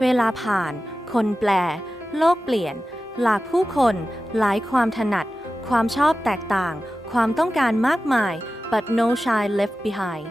เวลาผ่าน คนแปล โลกเปลี่ยน หลากผู้คน หลายความถนัด ความชอบแตกต่าง ความต้องการมากมาย but no child left behind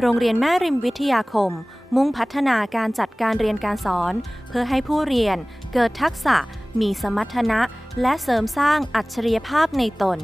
โรงเรียนแม่ริมวิทยาคม มุ่งพัฒนาการจัดการเรียนการสอน เพื่อให้ผู้เรียนเกิดทักษะ มีสมรรถนะ และเสริมสร้างอัจฉริยภาพในตน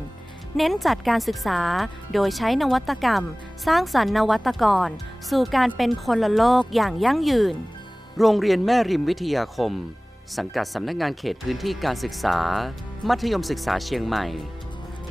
เน้นจัดการศึกษา โดยใช้นวัตกรรม สร้างสรรค์นวัตกร สู่การเป็นพลโลกอย่างยั่งยืน โรงเรียนแม่ริมวิทยาคม สังกัดสำนักงานเขตพื้นที่การศึกษา มัธยมศึกษาเชียงใหม่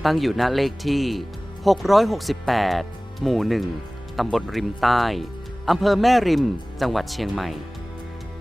ตั้งอยู่ณเลขที่ 668 หมู่ 1 ตำบลริมใต้ อำเภอแม่ริม จังหวัดเชียงใหม่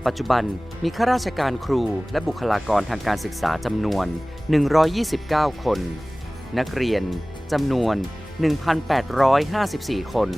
ปัจจุบันมีข้าราชการครูและบุคลากรทางการศึกษาจำนวน 129 คน นักเรียนจำนวน 1,854 คน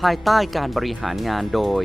ภายใต้การบริหารงานโดย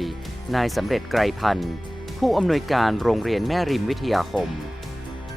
นายสำเร็จไกรพันธ์ ผู้อำนวยการโรงเรียนแม่ริมวิทยาคม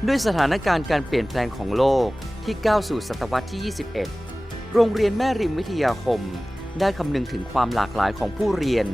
ด้วยสถานการณ์การเปลี่ยนแปลงของโลกที่ก้าวสู่ศตวรรษที่ 21 โรงเรียนแม่ริมวิทยาคม ได้คำนึงถึงความหลากหลายของผู้เรียน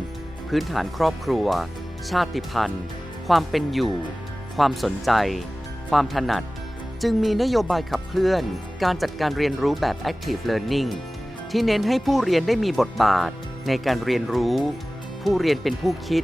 พื้นฐานครอบครัว ชาติพันธุ์ ความเป็นอยู่ ความสนใจ ความถนัด จึงมีนโยบายขับเคลื่อน การจัดการเรียนรู้แบบ active learning ที่เน้นให้ผู้เรียนได้มีบทบาท ในการเรียนรู้ ผู้เรียนเป็นผู้คิด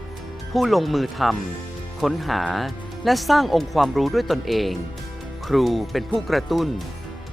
ผู้ลงมือทำค้นหาและสร้างองค์ความรู้ด้วยตนเอง ครูเป็นผู้กระตุ้น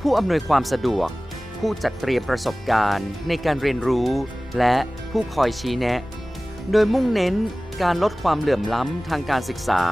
ผู้อำนวยความสะดวก ผู้จัดเตรียมประสบการณ์ในการเรียนรู้ และผู้คอยชี้แนะ โดยมุ่งเน้นการลดความเหลื่อมล้ำทางการศึกษา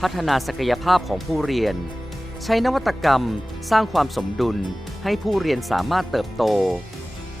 พัฒนาศักยภาพของผู้เรียน ใช้นวัตกรรมสร้างความสมดุลให้ผู้เรียนสามารถเติบโต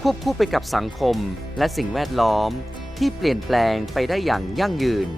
ควบคู่ไปกับสังคมและสิ่งแวดล้อมที่เปลี่ยนแปลงไปได้อย่างยั่งยืน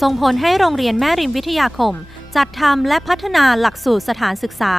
ส่งผลให้โรงเรียนแม่ริมวิทยาคม จัดทำและพัฒนาหลักสูตรสถานศึกษา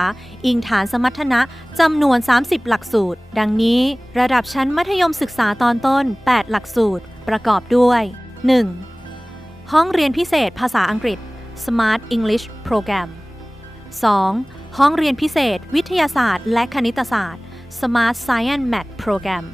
อิงฐานสมรรถนะจำนวน 30 หลักสูตร ดังนี้ ระดับชั้นมัธยมศึกษาตอนต้น 8 หลักสูตร ประกอบด้วย 1. ห้องเรียนพิเศษภาษาอังกฤษ Smart English Program 2. ห้องเรียนพิเศษ วิทยาศาสตร์ และคณิตศาสตร์ Smart Science Math Program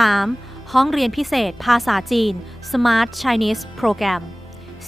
3. ห้องเรียนพิเศษภาษาจีน Smart Chinese Program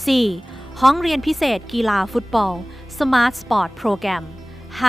4. ห้องเรียนพิเศษกีฬาฟุตบอล Smart Sport Program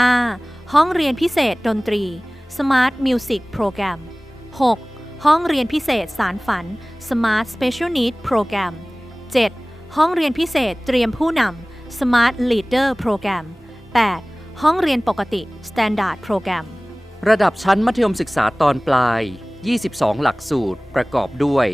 5. ห้องเรียนพิเศษดนตรี Smart Music Program 6. ห้องเรียนพิเศษสารฝัน Smart Special Need Program 7. ห้องเรียนพิเศษเตรียมผู้นำ Smart Leader Program 8. ห้องเรียนปกติ Standard Program ระดับชั้นมัธยมศึกษาตอนปลาย 22 หลักสูตรประกอบด้วย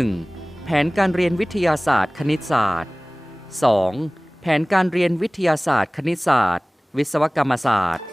1. แผนการเรียนวิทยาศาสตร์ คณิตศาสตร์ 2. แผนการเรียนวิทยาศาสตร์ คณิตศาสตร์ วิศวกรรมศาสตร์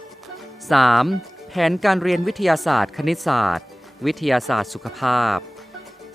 3. แผนการเรียนวิทยาศาสตร์ คณิตศาสตร์ วิทยาศาสตร์สุขภาพ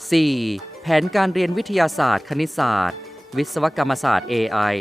4. แผนการเรียนวิทยาศาสตร์ คณิตศาสตร์ วิศวกรรมศาสตร์ AI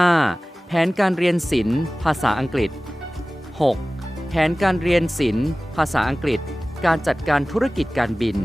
5. แผนการเรียนศิลป์ภาษาอังกฤษ 6. แผนการเรียนศิลป์ ภาษาอังกฤษ การจัดการธุรกิจการบิน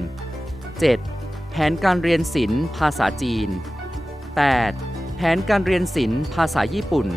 7. แผนการเรียนศิลป์ ภาษาจีน 8. แผนการเรียนศิลป์ ภาษาญี่ปุ่น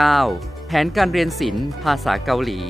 9. แผนการเรียนศิลป์ ภาษาเกาหลี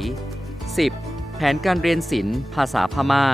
10. แผนการเรียนศิลป์ ภาษาพม่า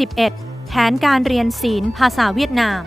11. แผนการเรียนศิลป์ ภาษาเวียดนาม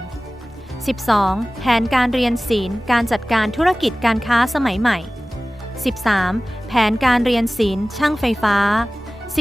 12. แผนการเรียนศิลป์ การจัดการธุรกิจการค้าสมัยใหม่ 13. แผนการเรียนศิลป์ช่างไฟฟ้า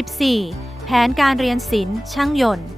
14. แผนการเรียนศิลป์ช่างยนต์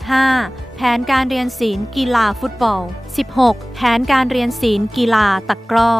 15. แผนการเรียนศิลป์กีฬาฟุตบอล 16. แผนการเรียนศิลป์กีฬาตะกร้อ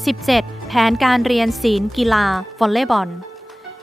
17. แผนการเรียนศิลป์กีฬาวอลเลย์บอล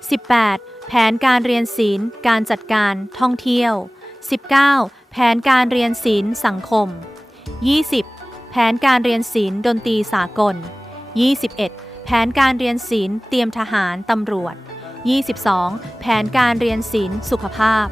18. แผนการเรียนศิลป์การจัดการท่องเที่ยว 19. แผนการเรียนศิลป์สังคม 20. แผนการเรียนศิลป์ดนตรีสากล 21. แผนการเรียนศิลป์เตรียมทหารตำรวจ 22. แผนการเรียนศิลป์สุขภาพ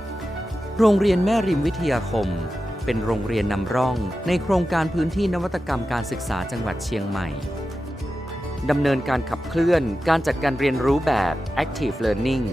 โรงเรียนแม่ริมวิทยาคม เป็นโรงเรียนนำร่อง ในโครงการพื้นที่นวัตกรรมการศึกษาจังหวัดเชียงใหม่ดำเนินการขับเคลื่อนการจัดการเรียนรู้แบบ active learning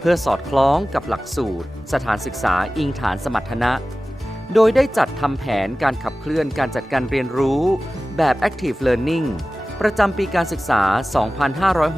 เพื่อสอดคล้องกับหลักสูตร สถานศึกษาอิงฐานสมรรถนะ โดยได้จัดทำแผนการขับเคลื่อนการจัดการเรียนรู้แบบ active learning ประจำปีการศึกษา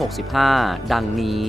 2565 ดังนี้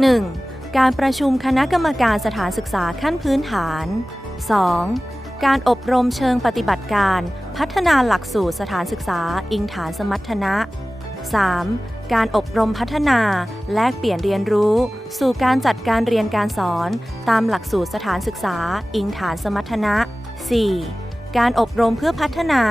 1. การประชุมคณะกรรมการสถานศึกษาขั้นพื้นฐาน 2. การอบรมเชิงปฏิบัติการ พัฒนาหลักสูตรสถานศึกษา อิงฐานสมรรถนะ 3. การอบรมพัฒนา แลกเปลี่ยนเรียนรู้ สู่การจัดการเรียนการสอน ตามหลักสูตรสถานศึกษา อิงฐานสมรรถนะ 4. การอบรมเพื่อพัฒนา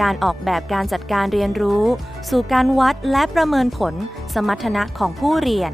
การออกแบบการจัดการเรียนรู้ สู่การวัดและประเมินผลสมรรถนะของผู้เรียน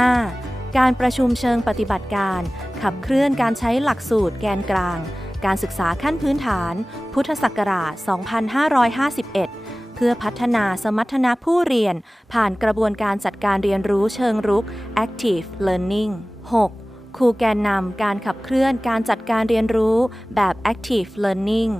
5. การประชุมเชิงปฏิบัติการ ขับเคลื่อนการใช้หลักสูตรแกนกลาง การศึกษาขั้นพื้นฐาน พุทธศักราช 2551 เพื่อพัฒนาสมรรถนะผู้เรียน ผ่านกระบวนการจัดการเรียนรู้เชิงรุก active learning 6. ครูแกนนำการขับเคลื่อนการจัดการเรียนรู้แบบ active learning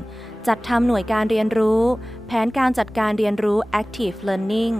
จัดทำหน่วยการเรียนรู้ แผนการจัดการเรียนรู้ active learning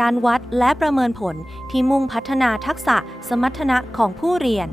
การวัดและประเมินผลที่มุ่งพัฒนาทักษะสมรรถนะของผู้เรียน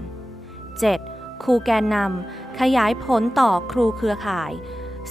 7. ครูแกนนำขยายผลต่อครูเครือข่าย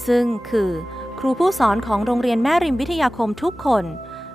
ซึ่งคือ ครูผู้สอนของโรงเรียนแม่ริมวิทยาคมทุกคน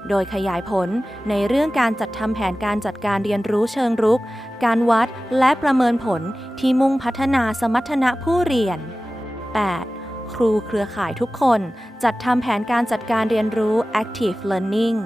โดยขยายผลในเรื่องการจัดทำแผนการจัดการเรียนรู้เชิงรุก การวัดและประเมินผลที่มุ่งพัฒนาสมรรถนะผู้เรียน 8. ครูเครือข่ายทุกคน จัดทำแผนการจัดการเรียนรู้ active learning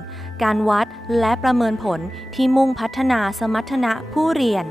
การวัดและประเมินผลที่มุ่งพัฒนาสมรรถนะผู้เรียน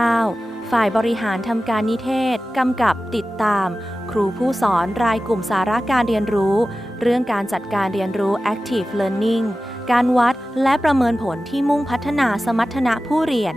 9. ฝ่ายบริหารทำการนิเทศกำกับติดตาม ครูผู้สอนรายกลุ่มสาระการเรียนรู้ เรื่องการจัดการเรียนรู้ active learning การวัดและประเมินผลที่มุ่งพัฒนาสมรรถนะผู้เรียน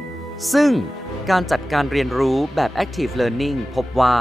ซึ่งการจัดการเรียนรู้แบบ Active Learning พบว่า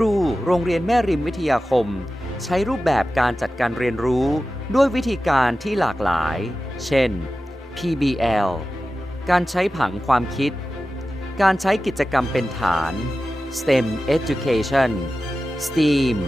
ครู โรงเรียนแม่ริมวิทยาคม ใช้รูปแบบการจัดการเรียนรู้ด้วยวิธีการที่หลากหลาย เช่น PBL การใช้ผังความคิด การใช้กิจกรรมเป็นฐาน STEM Education STEAM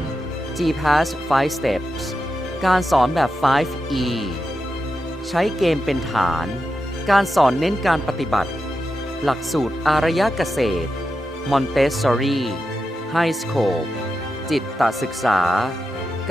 GPAS 5 Steps การสอนแบบ 5E ใช้เกมเป็นฐาน การสอนเน้นการปฏิบัติ หลักสูตรอารยะเกษตร Montessori High Scope จิตตศึกษา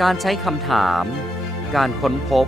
การใช้คำถาม การค้นพบ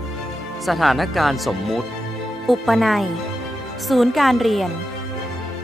สถานการณ์สมมุติ อุปนัย ศูนย์การเรียน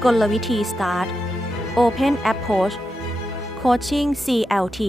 กลวิธี START Open Approach Coaching CLT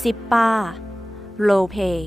SIPA Low Pay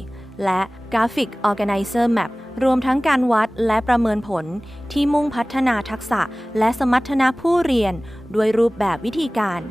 และ Graphic Organizer Map รวมทั้งการวัดและประเมินผลที่มุ่งพัฒนาทักษะและสมรรถนะผู้เรียน ด้วยรูปแบบวิธีการ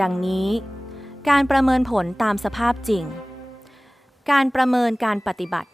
ดังนี้ การประเมินผลตามสภาพจริง การประเมินการปฏิบัติ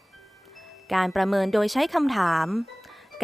การประเมินโดยใช้คำถาม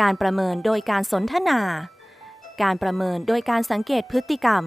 การประเมินโดยการสนทนา การประเมินโดยการสังเกตพฤติกรรม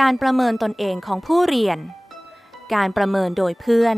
การประเมินตนเองของผู้เรียน การประเมินโดยเพื่อน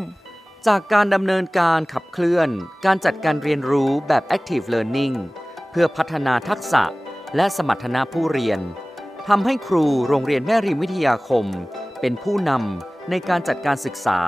จากการดำเนินการขับเคลื่อน การจัดการเรียนรู้แบบ Active Learning เพื่อพัฒนาทักษะและสมรรถนะผู้เรียน ทำให้ครูโรงเรียนแม่ริมวิทยาคม เป็นผู้นำในการจัดการศึกษา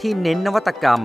ที่เน้นนวัตกรรม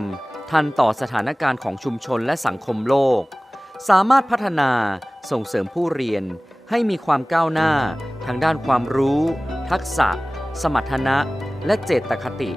ทันต่อสถานการณ์ของชุมชนและสังคมโลก สามารถพัฒนาส่งเสริมผู้เรียนให้มีความก้าวหน้า ทางด้านความรู้ ทักษะ สมรรถนะ และเจตคติ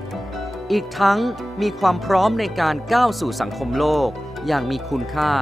อีกทั้งมีความพร้อมในการก้าวสู่สังคมโลกอย่างมีคุณค่า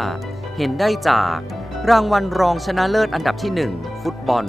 เห็นได้จาก รางวัลรองชนะเลิศอันดับที่ 1 ฟุตบอล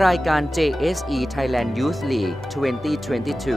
รายการ JSE Thailand Youth League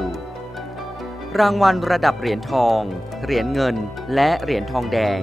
2022 รางวัลระดับเหรียญทอง เหรียญเงิน และเหรียญทองแดง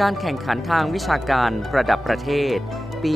การแข่งขันทางวิชาการระดับประเทศ ปี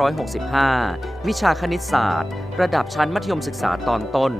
2565 วิชาคณิตศาสตร์ ระดับชั้นมัธยมศึกษาตอนต้น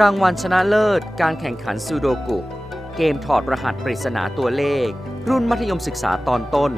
รางวัลชนะเลิศ การแข่งขันซูโดกุ เกมถอดรหัสปริศนาตัวเลข รุ่นมัธยมศึกษาตอนต้น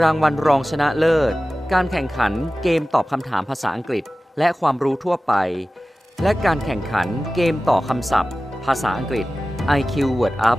รางวัลรองชนะเลิศ การแข่งขันเกมตอบคำถามภาษาอังกฤษ และความรู้ทั่วไป และการแข่งขันเกมต่อคำศัพท์ ภาษาอังกฤษ IQ Word Up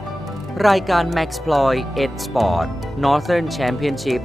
รายการ Max Ploy Ed Sport Northern Championship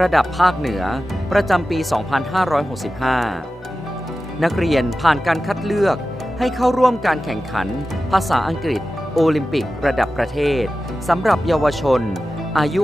ระดับภาคเหนือ ประจำปี 2565 นักเรียนผ่านการคัดเลือกให้เข้าร่วมการแข่งขัน ภาษาอังกฤษ โอลิมปิกระดับประเทศสำหรับเยาวชน อายุ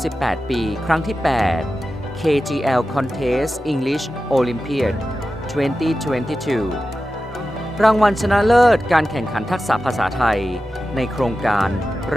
6-18 ปี ครั้งที่ 8 KGL Contest English Olympiad 2022 รางวัลชนะเลิศการแข่งขันทักษะภาษาไทย ในโครงการ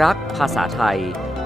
รักภาษาไทย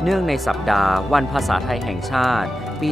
เนื่องในสัปดาห์วันภาษาไทยแห่งชาติ ปี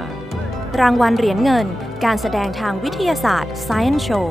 2565 รางวัลเหรียญเงิน การแสดงทางวิทยาศาสตร์ Science Show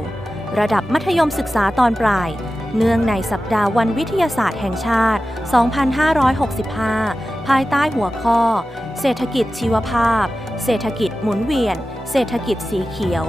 ระดับมัธยมศึกษาตอนปลาย เนื่องในสัปดาห์วันวิทยาศาสตร์แห่งชาติ 2565 ภายใต้หัวข้อ เศรษฐกิจชีวภาพ เศรษฐกิจหมุนเวียน เศรษฐกิจสีเขียว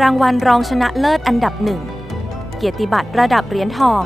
รางวัลรองชนะเลิศอันดับหนึ่ง เกียรติบัตรระดับเหรียญทอง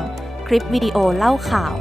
คลิปวิดีโอเล่าข่าว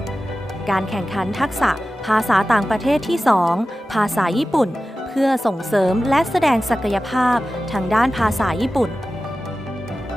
การแข่งขันทักษะภาษาต่างประเทศที่ 2 ภาษาญี่ปุ่น เพื่อส่งเสริมและแสดงศักยภาพทางด้านภาษาญี่ปุ่น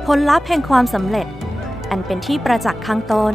ผลลัพธ์แห่งความสำเร็จ อันเป็นที่ประจักษ์ข้างต้น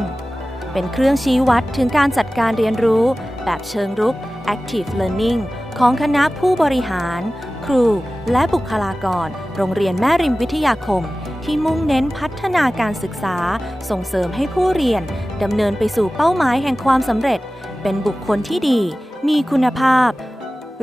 เป็นเครื่องชี้วัดถึงการจัดการเรียนรู้ แบบเชิงรุก active learning ของคณะผู้บริหาร ครู และบุคลากร โรงเรียนแม่ริมวิทยาคม ที่มุ่งเน้นพัฒนาการศึกษา ส่งเสริมให้ผู้เรียนดำเนินไปสู่เป้าหมายแห่งความสำเร็จ เป็นบุคคลที่ดี มีคุณภาพ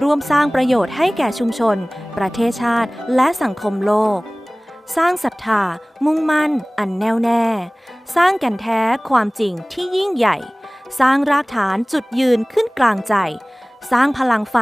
ร่วมสร้างประโยชน์ให้แก่ชุมชน ประเทศชาติ และสังคมโลก สร้างศรัทธา มุ่งมั่น อันแน่วแน่ สร้างแก่นแท้ความจริงที่ยิ่งใหญ่ สร้างรากฐานจุดยืนขึ้นกลางใจ สร้างพลังไฟ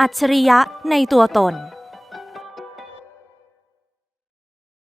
อัจฉริยะในตัวตน